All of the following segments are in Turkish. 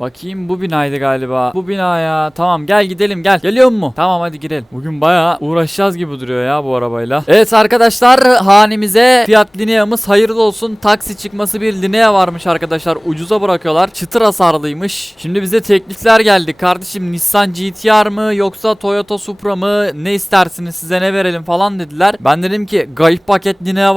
Bakayım bu binaydı galiba. Bu bina ya. Tamam gel gidelim gel. Geliyor mu? Tamam hadi girelim. Bugün bayağı uğraşacağız gibi duruyor ya bu arabayla. Evet arkadaşlar hanemize Fiat Linea'mız hayırlı olsun. Taksi çıkması bir Linea varmış arkadaşlar. Ucuza bırakıyorlar. Çıtır hasarlıymış. Şimdi bize teklifler geldi. Kardeşim Nissan GTR mı yoksa Toyota Supra mı? Ne istersiniz size ne verelim falan dediler. Ben dedim ki gayip paket Linea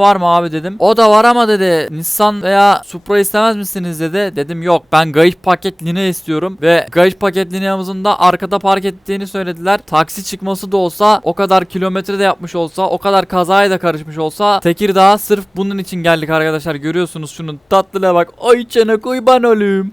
var mı abi dedim. O da var ama dedi Nissan veya Supra istemez misiniz dedi. Dedim yok ben gayip paket Linea istiyorum ve gayip paket Linea'mızın da arkada park ettiğini söylediler. Taksi çıkması da olsa o kadar kilometre de yapmış olsa o kadar kazaya da karışmış olsa Tekirdağ sırf bunun için geldik arkadaşlar. Görüyorsunuz şunun tatlına bak. Ay çene kurban olayım.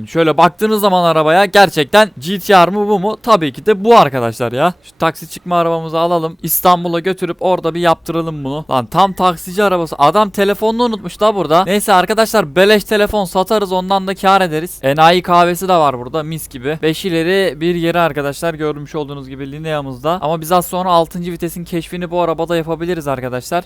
Yani şöyle baktığınız zaman arabaya gerçekten GTR mı bu mu? Tabii ki de bu arkadaşlar ya. Şu taksi çıkma arabamızı alalım. İstanbul'a götürüp orada bir yaptıralım bunu. Lan tam taksici arabası. Adam telefonunu unutmuş da burada. Neyse arkadaşlar beleş telefon satarız ondan da kar ederiz. Enayi kahvesi de var burada mis gibi. 5 ileri bir yeri arkadaşlar görmüş olduğunuz gibi Linea'mızda. Ama biz az sonra 6. vitesin keşfini bu arabada yapabiliriz arkadaşlar.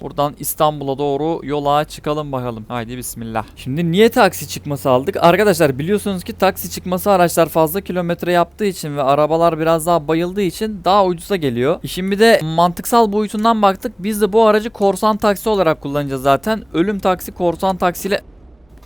Buradan İstanbul'a doğru yola çıkalım bakalım. Haydi bismillah. Şimdi niye taksi çıkması aldık? Arkadaşlar biliyorsunuz ki taksi çıkması araçlar fazla kilometre yaptığı için ve arabalar biraz daha bayıldığı için daha ucuza geliyor. İşin bir de mantıksal boyutundan baktık. Biz de bu aracı korsan taksi olarak kullanacağız zaten. Ölüm taksi korsan taksiyle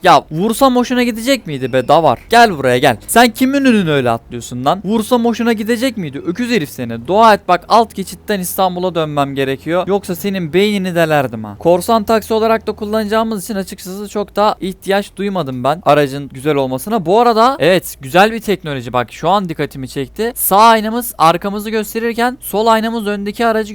ya vursam hoşuna gidecek miydi be davar? Gel buraya gel. Sen kimin önüne öyle atlıyorsun lan? Vursam hoşuna gidecek miydi? Öküz herif seni. Dua et bak alt geçitten İstanbul'a dönmem gerekiyor. Yoksa senin beynini delerdim ha. Korsan taksi olarak da kullanacağımız için açıkçası çok da ihtiyaç duymadım ben aracın güzel olmasına. Bu arada evet güzel bir teknoloji bak şu an dikkatimi çekti. Sağ aynamız arkamızı gösterirken sol aynamız öndeki aracı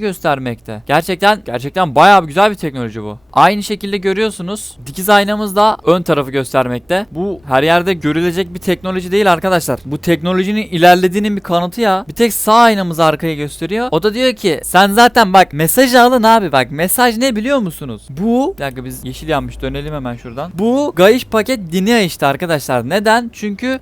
göstermekte. Gerçekten gerçekten bayağı güzel bir teknoloji bu. Aynı şekilde görüyorsunuz. Dikiz aynamız da ön tarafı göstermekte. Bu her yerde görülecek bir teknoloji değil arkadaşlar. Bu teknolojinin ilerlediğinin bir kanıtı ya. Bir tek sağ aynamız arkayı gösteriyor. O da diyor ki sen zaten bak mesajı alın abi bak. Mesaj ne biliyor musunuz? Bu bir dakika biz yeşil yanmış dönelim hemen şuradan. Bu gayiş paket Dinea işte arkadaşlar. Neden? Çünkü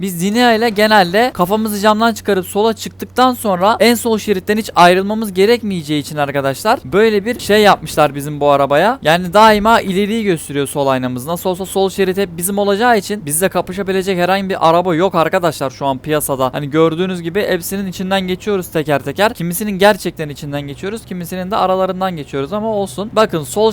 biz Dinea ile genelde kafamızı camdan çıkarıp sola çıktıktan sonra en sol şeritten hiç ayrılmamız gerekmeyeceği için arkadaşlar böyle bir şey yapmışlar bizim bu arabaya. Yani daima ileriyi gösteriyor sol aynamız. Nasıl olsa sol şerit hep bizim olacağı için bizle kapışabilecek herhangi bir araba yok arkadaşlar şu an piyasada. Hani gördüğünüz gibi hepsinin içinden geçiyoruz teker teker. Kimisinin gerçekten içinden geçiyoruz. Kimisinin de aralarından geçiyoruz ama olsun. Bakın sol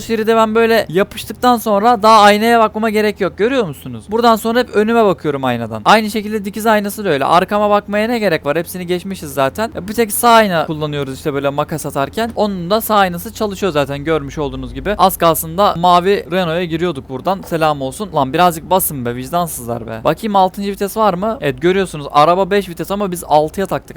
şeride ben böyle yapıştıktan sonra daha aynaya bakmama gerek yok. Görüyor musunuz? Buradan sonra hep önüme bakıyorum aynadan. Aynı şekilde dikiz aynası da öyle. Arkama bakmaya ne gerek var? Hepsini geçmişiz zaten. Bir tek sağ ayna kullanıyoruz işte böyle makas atarken. Onun da sağ aynası çalışıyor zaten görmüş olduğunuz gibi. Az kalsın da mavi Renault'a giriyorduk buradan. Selam olsun. Lan birazcık basın be vicdansızlar be. Bakayım 6. vites var mı? Evet görüyorsunuz araba 5 vites ama biz 6'ya taktık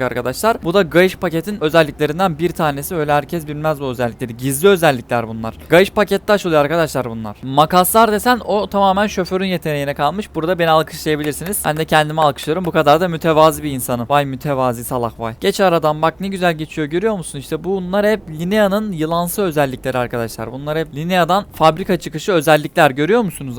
arkadaşlar. Bu da Gaish paketin özelliklerinden bir tanesi. Öyle herkes bilmez bu özellikleri. Gizli özellikler bunlar. Gaish pakette açılıyor arkadaşlar bunlar. Makaslar desen o tamamen şoförün yeteneğine kalmış. Burada beni alkışlayabilirsiniz. Ben de kendimi alkışlıyorum. Bu kadar da mütevazi bir insanım. Vay mütevazi salak vay. Geç aradan bak ne güzel geçiyor görüyor musun? İşte bunlar hep Linea'nın yılansı özellikleri arkadaşlar. Bunlar hep Linea'dan fabrika çıkışı özellikler görüyor musunuz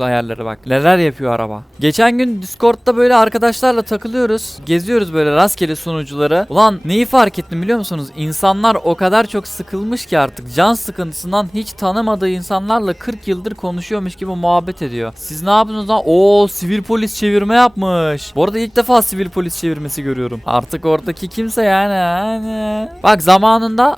ayarları bak. Neler yapıyor araba. Geçen gün Discord'da böyle arkadaşlarla takılıyoruz. Geziyoruz böyle rastgele sunucuları. Ulan neyi fark ettim biliyor musunuz? İnsanlar o kadar çok sıkılmış ki artık can sıkıntısından hiç tanımadığı insanlarla 40 yıldır konuşuyormuş gibi muhabbet ediyor. Siz ne yapıyorsunuz lan? Oo sivil polis çevirme yapmış. Bu arada ilk defa sivil polis çevirmesi görüyorum. Artık oradaki kimse yani. yani. Bak zamanında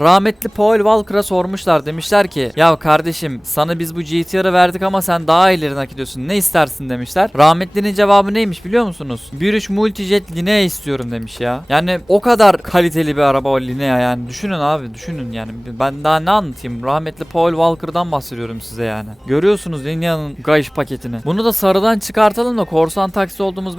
rahmetli Paul Walker'a sormuşlar. Demişler ki ya kardeşim sana biz bu GTR'ı verdik ama sen daha ileri hak ediyorsun. Ne istersin demişler. Rahmetlinin cevabı neymiş biliyor musunuz? 1.3 Multijet Linea istiyorum demiş ya. Yani o kadar kaliteli bir araba o Linea yani. Düşünün abi düşünün yani. Ben daha ne anlatayım? Rahmetli Paul Walker'dan bahsediyorum size yani. Görüyorsunuz Linea'nın Gaish paketini. Bunu da sarıdan çıkartalım da korsan taksi olduğumuz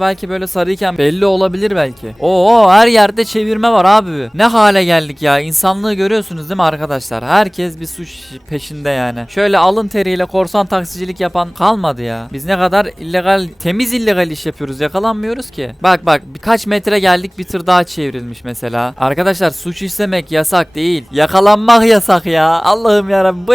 belki böyle sarıyken belli olabilir belki. Oo her yerde çevirme var abi. Ne hale geldik ya. İnsanlığı görüyorsunuz değil mi arkadaşlar? Herkes bir suç peşinde yani. Şöyle alın teriyle korsan taksicilik yapan kalmadı ya. Biz ne kadar illegal, temiz illegal iş yapıyoruz. Yakalanmıyoruz ki. Bak bak birkaç metre geldik bir tır daha çevrilmiş mesela. Arkadaşlar suç işlemek yasak değil. Yakalanmak yasak ya. Allah'ım yarabbim bu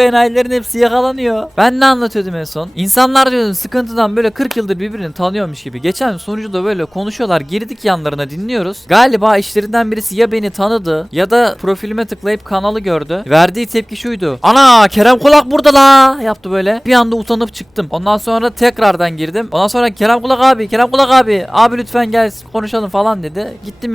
enayilerin hepsi yakalanıyor. Ben ne anlatıyordum en son? İnsanlar diyordum sıkıntıdan böyle 40 yıldır birbirini tanıyormuş gibi. Geçen sonucu da böyle konuşuyorlar. Girdik yanlarına dinliyoruz. Galiba işlerinden birisi ya beni tanıdı ya da profilime tıklayıp kanalı gördü. Verdiği tepki şuydu. Ana Kerem Kulak burada la yaptı böyle. Bir anda utanıp çıktım. Ondan sonra tekrardan tekrardan girdim. Ondan sonra Kerem Kulak abi, Kerem Kulak abi, abi lütfen gel konuşalım falan dedi. Gittim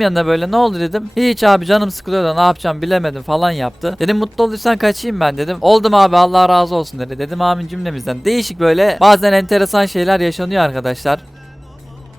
yanına böyle ne oldu dedim. Hiç abi canım sıkılıyor da ne yapacağım bilemedim falan yaptı. Dedim mutlu olduysan kaçayım ben dedim. Oldum abi Allah razı olsun dedi. Dedim amin cümlemizden. Değişik böyle bazen enteresan şeyler yaşanıyor arkadaşlar.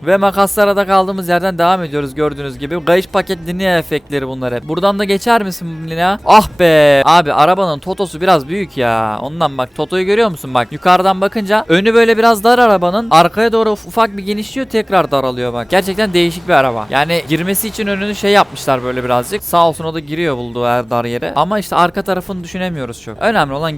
Ve makaslara kaldığımız yerden devam ediyoruz gördüğünüz gibi. Kayış paket linea efektleri bunlar hep. Buradan da geçer misin linea? Ah be. Abi arabanın totosu biraz büyük ya. Ondan bak totoyu görüyor musun bak. Yukarıdan bakınca önü böyle biraz dar arabanın. Arkaya doğru uf- ufak bir genişliyor tekrar daralıyor bak. Gerçekten değişik bir araba. Yani girmesi için önünü şey yapmışlar böyle birazcık. Sağ olsun o da giriyor bulduğu her dar yere. Ama işte arka tarafını düşünemiyoruz çok. Önemli olan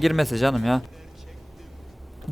girmesi canım ya.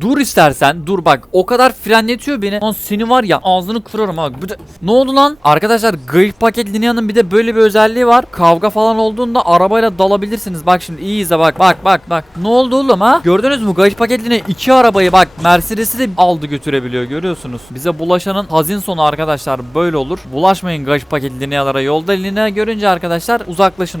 Dur istersen dur bak o kadar frenletiyor beni. Lan seni var ya ağzını kırarım ha. Bir de- Ne oldu lan? Arkadaşlar Gayip Paket Linea'nın bir de böyle bir özelliği var. Kavga falan olduğunda arabayla dalabilirsiniz. Bak şimdi iyi izle bak bak bak bak. Ne oldu oğlum ha? Gördünüz mü Gayip Paket Linea iki arabayı bak Mercedes'i de aldı götürebiliyor görüyorsunuz. Bize bulaşanın hazin sonu arkadaşlar böyle olur. Bulaşmayın Gayip Paket Linea'lara. Yolda Linea görünce arkadaşlar uzaklaşın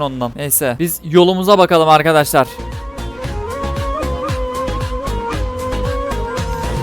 ondan. Neyse biz yolumuza bakalım arkadaşlar.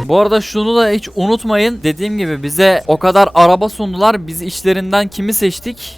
Bu arada şunu da hiç unutmayın. Dediğim gibi bize o kadar araba sundular. Biz içlerinden kimi seçtik?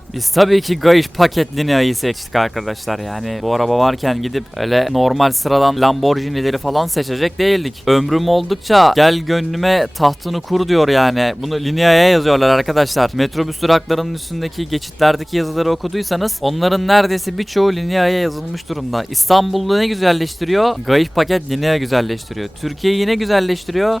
Biz tabii ki Gayiş paket Linea'yı seçtik arkadaşlar. Yani bu araba varken gidip öyle normal sıradan Lamborghini'leri falan seçecek değildik. Ömrüm oldukça gel gönlüme tahtını kur diyor yani. Bunu Linea'ya yazıyorlar arkadaşlar. Metrobüs duraklarının üstündeki geçitlerdeki yazıları okuduysanız onların neredeyse birçoğu Linea'ya yazılmış durumda. İstanbul'u ne güzelleştiriyor? Gayiş paket Linea güzelleştiriyor. Türkiye'yi yine güzelleştiriyor.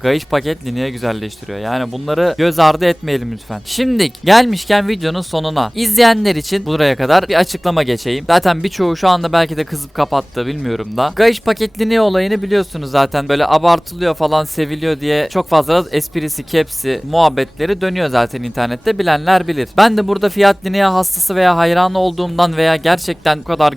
Gayiş paket Linea güzelleştiriyor. Yani bunları göz ardı etmeyelim lütfen. Şimdi gelmişken videonun sonuna izleyenler için buraya kadar bir açıklama geçeyim. Zaten birçoğu şu anda belki de kızıp kapattı bilmiyorum da. Gayiş paket Linea olayını biliyorsunuz zaten böyle abartılıyor falan seviliyor diye çok fazla esprisi, kepsi, muhabbetleri dönüyor zaten internette bilenler bilir. Ben de burada Fiat Linea hastası veya hayranı olduğumdan veya gerçekten bu kadar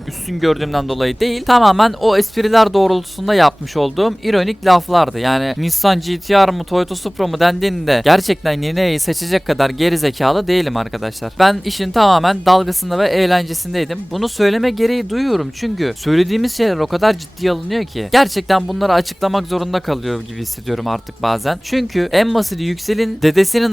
üstün gördüğümden dolayı değil tamamen o espriler doğrultusunda yapmış olduğum ironik laflardı. Yani Nissan GT-R mı Toyota Supra mı dendiğinde gerçekten Linea'yı seçecek kadar geri zekalı değilim arkadaşlar. Ben işin tamamen dalgasında ve eğlencesindeydim. Bunu söyleme gereği duyuyorum çünkü söylediğimiz şeyler o kadar ciddiye alınıyor ki gerçekten bunları açıklamak zorunda kalıyor gibi hissediyorum artık bazen. Çünkü en basiti Yüksel'in dedesinin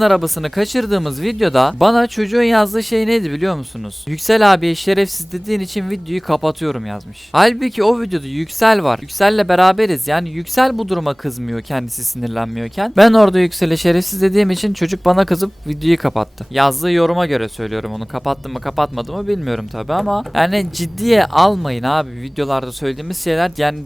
arabasını kaçırdığımız videoda bana çocuğun yazdığı şey neydi biliyor musunuz? Yüksel abiye şerefsiz dediğin için videoyu kapatıyorum yazmış. Halbuki o videoda Yüksel var. Yüksel'le beraberiz. Yani Yüksel bu duruma kızmıyor kendisi sinirlenmiyorken. Ben orada Yüksel'e şerefsiz dediğim için çocuk bana kızıp videoyu kapattı. Yazdığı yoruma göre söylüyorum onu. Kapattım mı kapatmadı mı bilmiyorum tabi ama yani ciddiye almayın abi videolarda söylediğimiz şeyler yani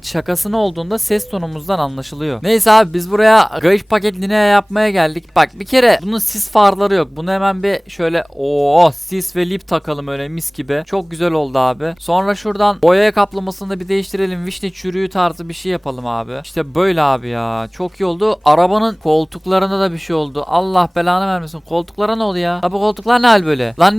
şakasını olduğunda ses tonumuzdan anlaşılıyor. Neyse abi biz buraya Gayış paket lineye yapmaya geldik. Bak bir kere bunun sis farları yok. Bunu hemen bir şöyle o sis ve lip takalım öyle mis gibi. Çok güzel oldu abi. Sonra şuradan boyaya kaplamasını da bir değiştirelim. Vişne çürüğü tarzı bir şey yapalım abi. İşte böyle abi ya. Çok iyi oldu. Arabanın koltuklarına da bir şey oldu. Allah belanı vermesin. Koltuklara ne oldu ya? La bu koltuklar ne hal böyle? Lan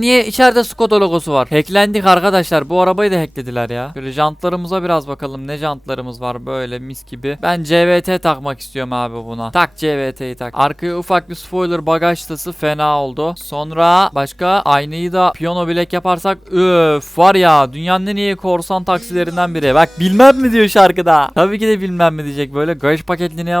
niye içeride Skoda logosu var? Hacklendik arkadaşlar. Bu arabayı da hacklediler ya. Şöyle jantlarımıza biraz bakalım. Ne jantlarımız var böyle mis gibi. Ben CVT takmak istiyorum abi buna. Tak CVT'yi tak. Arkaya ufak bir spoiler bagaj tası fena oldu. Sonra başka aynayı da piyano bilek yaparsak öf var ya dünyanın en iyi korsan taksilerinden biri. Bak bilmem mi diyor şarkıda. Tabii ki de bilmem mi diyecek böyle. Garaj paket lineye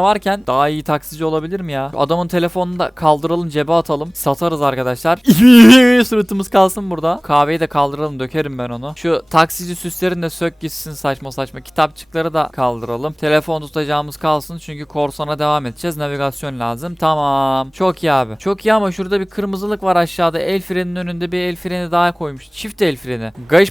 varken daha iyi taksici olabilir mi ya? Şu adamın telefonunu da kaldıralım cebe atalım. Satarız arkadaşlar. Suratımız kalsın burada. Kahveyi de kaldıralım dökerim ben onu. Şu taksici süslerini de sök gitsin saçma saçma. Kitapçıkları da kaldıralım. Telefon tutacağımız kalsın çünkü korsana devam edeceğiz. Navigasyon lazım. Tamam. Çok iyi abi. Çok iyi ama şurada bir kırmızılık var aşağıda. El frenin önünde bir el freni daha koymuş. Çift el freni. Gayış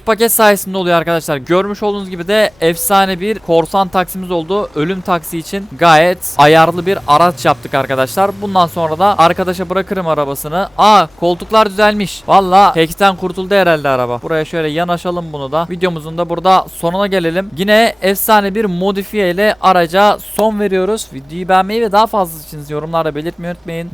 paket sayesinde oluyor arkadaşlar. Görmüş olduğunuz gibi de efsane bir korsan taksimiz oldu. Ölüm taksi için gayet ayarlı bir araç yaptık arkadaşlar. Bundan sonra da arkadaşa bırakırım arabasını. Aa koltuklar düzelmiş. Valla hackten kurtuldu herhalde araba. Buraya şöyle yanaşalım bunu da. Videomuzun da burada sonuna gelelim. Yine efsane bir modifiye ile araca son veriyoruz. Videoyu beğenmeyi ve daha fazlası için yorumlarda belirtmeyi unutmayın.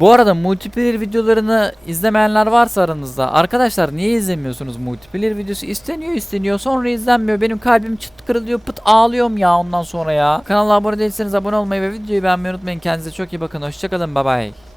Bu arada multiplayer videolarını izlemeyenler varsa aranızda. Arkadaşlar niye izlemiyorsunuz multiplayer videosu? isteniyor isteniyor sonra izlenmiyor. Benim kalbim çıt kırılıyor pıt ağlıyorum ya ondan sonra ya. Kanala abone değilseniz abone olmayı ve videoyu beğenmeyi unutmayın. Kendinize çok iyi bakın. Hoşçakalın. Bye bye.